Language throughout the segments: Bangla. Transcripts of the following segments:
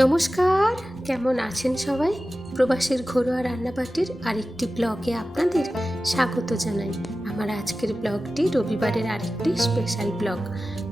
নমস্কার, কেমন আছেন সবাই? প্রবাসের ঘরোয়া রান্নাবাটির আরেকটি ব্লগে আপনাদের স্বাগত জানাই। আমার আজকের ব্লগটি রবিবারের আরেকটি স্পেশাল ব্লগ।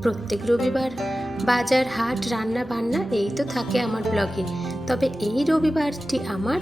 প্রত্যেক রবিবার বাজার, হাট, রান্না বান্না এই তো থাকে আমার ব্লগে। তবে এই রবিবারটি আমার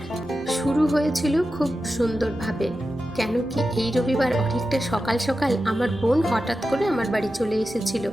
শুরু হয়েছিল খুব সুন্দরভাবে। কেন কি এই রবিবার অনেকটা সকাল সকাল আমার বোন হঠাৎ করে আমার বাড়ি চলে এসেছিল।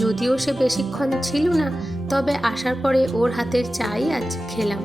যদিও সে বেশিক্ষণ ছিল না, তবে আসার পরে ওর হাতের চাই আজ খেলাম।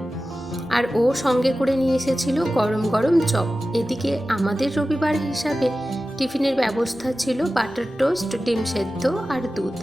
আর ও সঙ্গে করে নিয়ে এসেছিল গরম গরম চপ। এদিকে আমাদের রবিবার হিসাবে টিফিনের ব্যবস্থা ছিল বাটার টোস্ট, ডিম সেদ্ধ আর দুধ।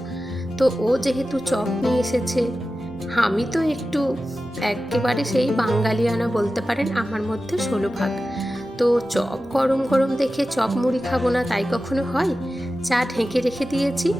তো ও যেহেতু চপ নিয়ে এসেছে, আমি তো একটু একেবারে সেই বাঙালিয়ানা বলতে পারেন আমার মধ্যে ষোলো ভাগ। তো চপ গরম গরম দেখে চপ মুড়ি খাব না তাই কখনো হয়? চা ঢেকে রেখে দিয়েছি।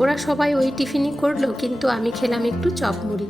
ওরা সবাই ওই টিফিনই করল কিন্তু আমি খেলাম একটু চপ মুড়ি।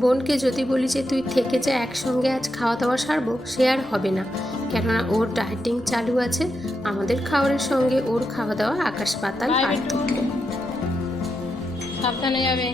বোনকে যদি বলি যে তুই থেকে যা একসঙ্গে আজ খাওয়া দাওয়া সারবো সে আর হবে না। কেননা ওর ডায়েটিং চালু আছে আমাদের খাওয়ারের সঙ্গে ওর খাওয়া দাওয়া আকাশ পাতাল পার্থক্য। সাবধানে যাবে।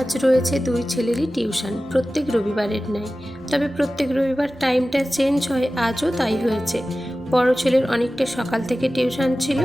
আজ রয়েছে দুই ছেলেরই টিউশন। প্রত্যেক রবিবারের ন্যায়। তবে প্রত্যেক রবিবার টাইমটা চেঞ্জ হয়, আজও তাই হয়েছে। বড় ছেলের অনেকটা সকাল থেকে টিউশন ছিল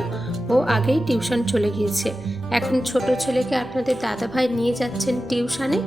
ও আগেই টিউশন চলে গিয়েছে। এখন ছোট ছেলেকে আপনাদের দাদাভাই নিয়ে যাচ্ছেন টিউশনে?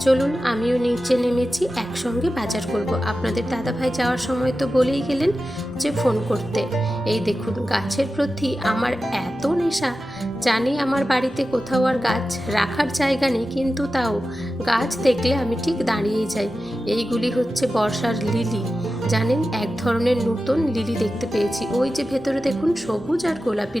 চলুন, আমিও নিচে নেমেছি, একসঙ্গে বাজার করব। আপনাদের দাদাভাই যাওয়ার সময় তো বলেই গেলেন যে ফোন করতে। এই দেখুন, গাছের প্রতি আমার এত নেশা। জানি আমার বাড়িতে কোথাও আর গাছ রাখার জায়গা নেই, কিন্তু তাও গাছ দেখলে আমি ঠিক দাঁড়িয়েই যাই। এইগুলি হচ্ছে বর্ষার লিলি। জানেন, এক ধরনের নতুন লিলি দেখতে পেয়েছি। ওই যে ভেতরে দেখুন, সবুজ আর গোলাপি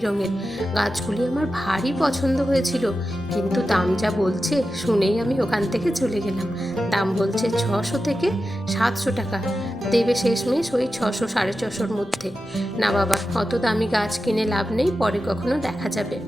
রঙের। গাছগুলি আমার ভারী পছন্দ হয়েছিল। কিন্তু দাম যা বলছে, শুনেই আমি ওখান থেকে চলে গেলাম। দাম বলছে ছশো থেকে সাতশো টাকা। দেবে শেষমেশ ওই ছশো, সাড়ে ছশোর মধ্যে। না বাবা, অত দামি গাছ কিনে লাভ নেই, পরে কখনো দেখা যাবে।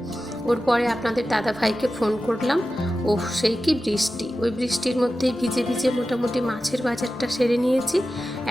ওর পরে আপনাদের দাদা ভাইকে ফোন করলাম। ও সেই কি বৃষ্টি। ওই বৃষ্টির মধ্যেই ভিজে ভিজে মোটামুটি মাছের বাজারটা সেরে নিয়েছি।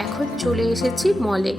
এখন চলে এসেছি মলে।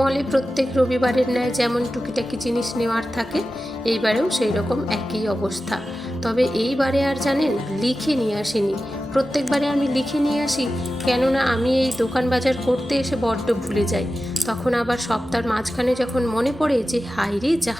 মলে প্রত্যেক রবিবারের ন্যায় যেমন টুকিটাকি জিনিস নেওয়ার থাকে, এইবারেও সেই রকম একই অবস্থা। তবে এইবারে আর জানেন, লিখে নিয়ে আসিনি। প্রত্যেকবারে আমি লিখে নিয়ে আসি, কেননা আমি এই দোকান বাজার করতে এসে বড্ড ভুলে যাই। তখন আবার সপ্তাহের মাঝখানে যখন মনে পড়ে যে হাই রে, যা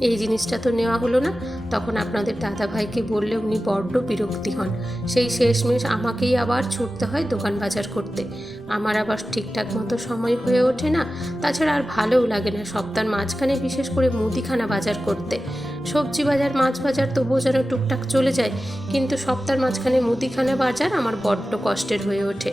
এই জিনিসটা তো নেওয়া হলো না। তখন আপনাদের দাদা ভাইকে বললে উনি বড্ড বিরক্তি হন। সেই শেষমেশ আমাকেই আবার ছুটতে হয় দোকান বাজার করতে। আমার আবার ঠিকঠাক মতো সময় হয়ে ওঠে না। তাছাড়া আর ভালোও লাগে না সপ্তাহের মাঝখানে বিশেষ করে মুদিখানা বাজার করতে। সবজি বাজার, মাছ বাজার তবুও যেন টুকটাক চলে যায়। কিন্তু সপ্তাহের মাঝখানে মুদিখানা বাজার আমার বড্ড কষ্টের হয়ে ওঠে।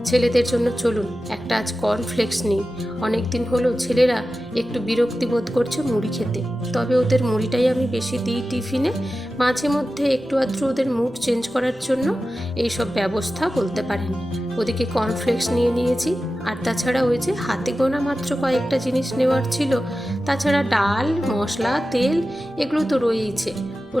ছেলেদের জন্য চলুন, একটা আজ কর্নফ্লেক্স নিই। অনেক দিন হলো ছেলেরা একটু বিরক্তি বোধ করছে মুড়ি খেতে। তবে ওদের মুড়িটাই আমি বেশি দিই টিফিনে। মাঝে মধ্যে একটু আধটু ওদের মুড চেঞ্জ করার জন্য এইসব ব্যবস্থা বলতে পারেন। ওদিকে কর্নফ্লেক্স নিয়ে নিয়েছি। আর তাছাড়া ওই যে হাতে গোনা মাত্র কয়েকটা জিনিস নেওয়ার ছিল, তাছাড়া ডাল, মশলা, তেল, এগুলো তো রয়েইছে। ও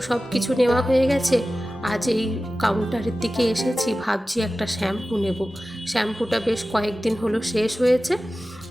সব কিছু নেওয়া হয়ে গেছে। আজ এই কাউন্টারের দিকে এসেছি, ভাবছি একটা শ্যাম্পু নেব। শ্যাম্পুটা বেশ কয়েকদিন হলো শেষ হয়েছে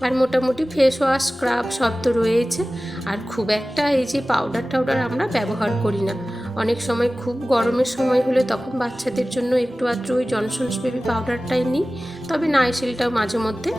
আর মোটামুটি ফেস ওয়াশ স্ক্রাব সব তো রয়েছে। আর খুব একটা এই যে পাউডার টাউডার আমরা ব্যবহার করি না। অনেক সময় খুব গরমের সময় হলে তখন বাচ্চাদের জন্য একটু আধটু ওই জনসন্স বেবি পাউডারটাই নিই, তবে নাইসিলটাও মাঝে মধ্যে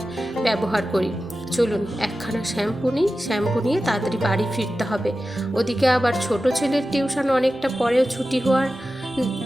ব্যবহার করি। চলুন, একখানা শ্যাম্পু নিই শ্যাম্পু নিয়ে তাড়াতাড়ি বাড়ি ফিরতে হবে। ওদিকে আবার ছোট ছেলের টিউশন অনেকটা পরেও ছুটি হওয়ার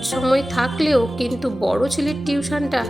সময় থাকলেও কিন্তু বড় ছেলের টিউশনটা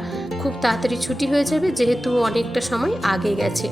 খুব তাড়াতাড়ি ছুটি হয়ে যাবে, যেহেতু অনেকটা সময় আগে গেছে।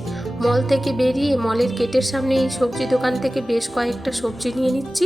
মল থেকে বেরিয়ে মলের গেটের সামনে এই সবজি দোকান থেকে বেশ কয়েকটা সবজি নিয়ে নিচ্ছি।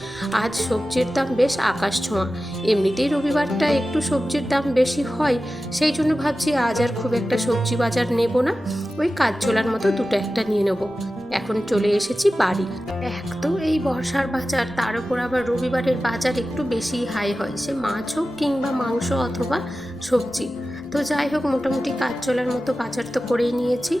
আজ সবজির দাম বেশ আকাশ ছোঁয়া। এমনিতেই রবিবারটা একটু সবজির দাম বেশি হয়, সেই জন্য ভাবছি আজ আর খুব একটা সবজি বাজার নেব না। ওই কাজ চলার মতো দুটো একটা নিয়ে নেব। এখন চলে এসেছি বাড়ি। এক তো, এই বর্ষার বাজার, তার উপর আবার রবিবারের বাজার একটু বেশি হাই হয়। সে মাছ হোক কিংবা মাংস অথবা সবজি। তো যাই হোক, মোটামুটি কাজ চলার মতো বাজার তো করেই নিয়েছি।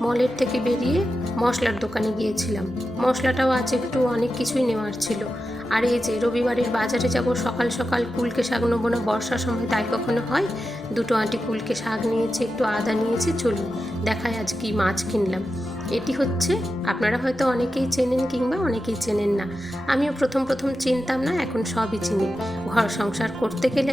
মলের থেকে বেরিয়ে মশলার দোকানে গিয়েছিলাম। মশলাটাও আজ একটু অনেক কিছুই নেওয়ার ছিল। আর এই যে রবিবারের বাজারে যাব, সকাল সকাল কুলকে শাক নেব না, বর্ষার সময় তাই কখনো হয়? দুটো আঁটি কুলকে শাক নিয়েছি, একটু আদা নিয়েছি, চলুন দেখায় আজ কি মাছ কিনলাম। এটি হচ্ছে, আপনারা হয়তো অনেকেই চেনেন কিংবা অনেকেই চেনেন না। আমিও প্রথম প্রথম চিনতাম না, এখন সবই চিনি। ঘর সংসার করতে গেলে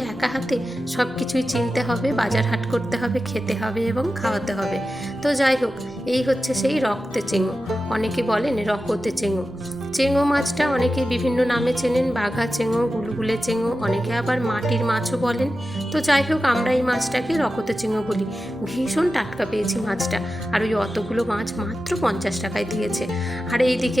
একা হাতে সব কিছুই চিনতে হবে, বাজার হাট করতে হবে, খেতে হবে এবং খাওয়াতে হবে। তো যাই হোক, এই হচ্ছে সেই রক্তে চেঙো। অনেকে বলেন রকতে চেঙো। চেঙো মাছটা অনেকে বিভিন্ন নামে চেনেন, বাঘা চেঙো গুলগুলে চেঙো অনেকে আবার মাটির মাছও বলেন। তো যাই হোক, আমরা এই মাছটাকে রকতে চেঙো বলি। ভীষণ টাটকা পেয়েছি মাছটা। আর ওই অতগুলো মাছ মাত্র পঞ্চাশ টাকায় দিয়েছে। আর এইদিকে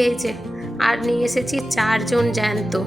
এই যে, আর নিয়ে এসেছি চারজন জ্যান্ত।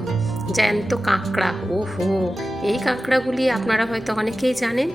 জ্যান্ত কাঁকড়া। ওহো! এই কাঁকড়াগুলি আপনারা হয়তো অনেকেই জানেন,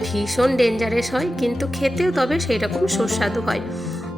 ভীষণ ডেঞ্জারাস হয়, কিন্তু খেতেও তবে সেই রকম সুস্বাদু হয়।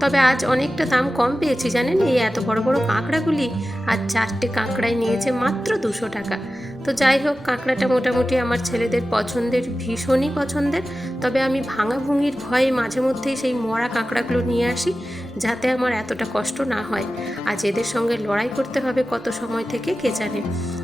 তবে আজ অনেকটা দাম কম পেয়েছি, জানেন? এই এত বড় বড় কাঁকড়াগুলি আর চারটে কাঁকড়ায় নিয়েছে মাত্র দুশো টাকা। তো যাই হোক, কাঁকড়াটা মোটামুটি আমার ছেলেদের পছন্দের, ভীষণই পছন্দের। তবে আমি ভাঙা ভুঙির ভয়ে মাঝে মধ্যেই সেই মরা কাঁকড়াগুলো নিয়ে আসি, যাতে আমার এতটা কষ্ট না হয়। আজ এদের সঙ্গে লড়াই করতে হবে কত সময় থেকে, কে জানে?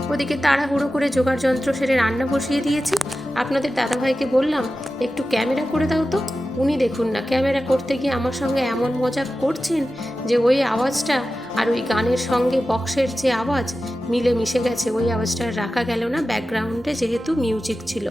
ওদিকে তাড়াহুড়ো করে জোগাড় যন্ত্র সেরে রান্না বসিয়ে দিয়েছি। আপনাদের দাদাভাইকে বললাম, একটু ক্যামেরা করে দাও তো। উনি দেখুন না, ক্যামেরা করতে গিয়ে আমার সঙ্গে এমন মজা করছেন যে ওই আওয়াজটা আর ওই গানের সঙ্গে বক্সের যে আওয়াজ, মিলে মিশে গেছে। ওই আওয়াজটা রাখা গেল না, ব্যাকগ্রাউন্ডে যেহেতু মিউজিক ছিল।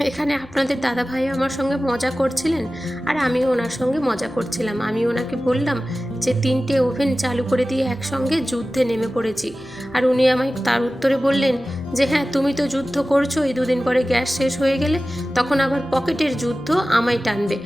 এখানে আপনাদের দাদা ভাই আমার সঙ্গে মজা করছিলেন আর আমিও ওনার সঙ্গে মজা করছিলাম। আমি ওনাকে বললাম যে, তিনটে ওভেন চালু করে দিয়ে একসঙ্গে যুদ্ধে নেমে পড়েছি। আর উনি আমায় তার উত্তরে বললেন যে হ্যাঁ তুমি তো যুদ্ধ করছ, এই দুদিন পরে গ্যাস শেষ হয়ে গেলে তখন আবার পকেটের যুদ্ধ আমায় টানবে।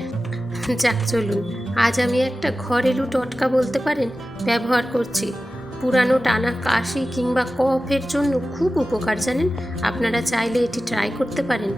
যাক, চলুন। আজ আমি একটা ঘরেলু টটকা বলতে পারেন? ব্যবহার করছি। পুরানো টানা কাশি কিংবা কফের জন্য খুব উপকার, জানেন? আপনারা চাইলে এটি ট্রাই করতে পারেন।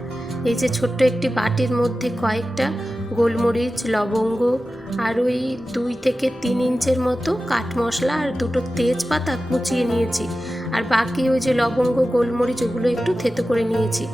এই যে ছোট্ট একটি বাটির মধ্যে কয়েকটা গোলমরিচ, লবঙ্গ আর ওই দুই থেকে তিন ইঞ্চের মতো কাঠ মশলা আর দুটো তেজপাতা কুচিয়ে নিয়েছি। আর বাকি ওই যে লবঙ্গ, গোলমরিচ ওগুলো একটু থেতো করে নিয়েছি।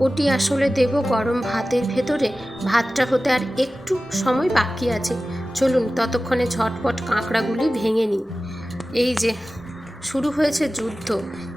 ওটি আসলে দেব গরম ভাতের ভেতরে। ভাতটা হতে আর একটু সময় বাকি আছে। চলুন, ততক্ষণে ঝটপট কাঁকড়াগুলি ভেঙে নিই। এই যে শুরু হয়েছে যুদ্ধ।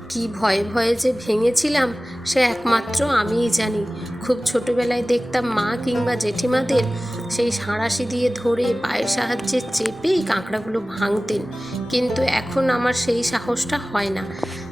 কি ভয়ে ভয়ে যে ভেঙেছিলাম, সে একমাত্র আমিই জানি। খুব ছোটোবেলায় দেখতাম মা কিংবা জেঠিমাদের সেই সাঁড়াশি দিয়ে ধরে পায়ের সাহায্যে চেপেই কাঁকড়াগুলো ভাঙতেন। কিন্তু এখন আমার সেই সাহসটা হয় না।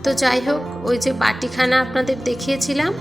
তো যাই হোক, ওই যে বাটিখানা আপনাদের দেখিয়েছিলাম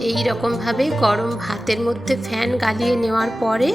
এই রকমভাবে গরম ভাতের মধ্যে ফ্যান গালিয়ে নেওয়ার পরে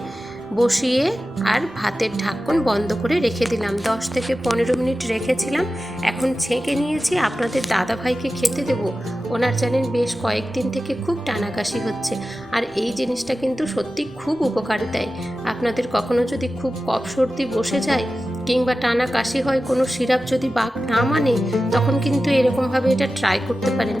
বসিয়ে আর ভাতের ঢাকন বন্ধ করে রেখে দিলাম। দশ থেকে পনেরো মিনিট রেখেছিলাম। এখন ছেঁকে নিয়েছি। আপনাদের দাদা ভাইকে খেতে দেব। ওনার জানেন বেশ কয়েকদিন থেকে খুব টানাকাশি হচ্ছে। আর এই জিনিসটা কিন্তু সত্যি খুব উপকার দেয়। আপনাদের কখনো যদি খুব কফ সর্দি বসে যায় কিংবা টানা কাশি হয়, কোনো সিরাপ যদি বাক না মানে তখন কিন্তু এরকমভাবে এটা ট্রাই করতে পারেন।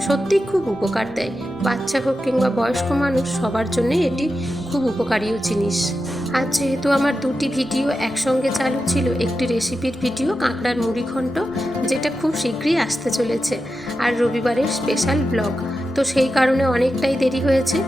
সত্যি খুব উপকার দেয়। বাচ্চা হোক কিংবা বয়স্ক মানুষ, সবার জন্যই এটি খুব উপকারীও জিনিস। আর যেহেতু আমার দুটি ভিডিও একসঙ্গে চালু ছিল, একটি রেসিপির ভিডিও কাঁকড়ার মুড়ি ঘন্ট, যেটা খুব শীঘ্রই আসতে চলেছে, আর রবিবারের স্পেশাল ব্লগ তো সেই কারণে অনেকটাই দেরি হয়েছে।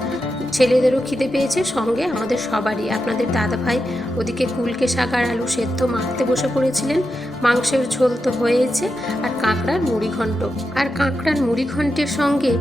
ছেলেদেরও খিদে পেয়েছে, সঙ্গে আমাদের সবারই। আপনাদের দাদা ভাই ওদিকে কুলকে শাক আর আলু সেদ্ধ মাখতে বসে পড়েছিলেন। মাংসের ঝোল তো হয়েছে, আর কাঁকড়ার মুড়ি ঘন্ট। আর কাঁকড়ার মুড়ি ঘন্টের সঙ্গে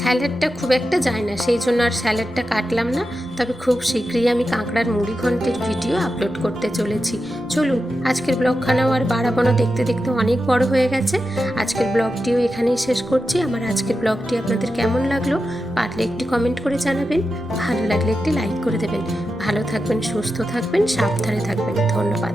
স্যালাডটা খুব একটা যায় না, সেই জন্য আর স্যালাডটা কাটলাম না। তবে খুব শীঘ্রই আমি কাঁকড়ার মুড়ি ঘন্টের ভিডিও আপলোড করতে চলেছি। চলুন, আজকের ব্লগখানাও আর বাড়াবো না দেখতে দেখতে অনেক বড় হয়ে গেছে। আজকের ব্লগটিও এখানেই শেষ করছি। আমার আজকের ব্লগটি আপনাদের কেমন লাগল, পারলে একটি কমেন্ট করে জানাবেন। ভালো লাগলে একটি লাইক করে দেবেন। ভালো থাকবেন সুস্থ থাকবেন সাবধানে থাকবেন। ধন্যবাদ।